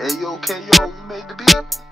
Hey yo, KO, you made the beat?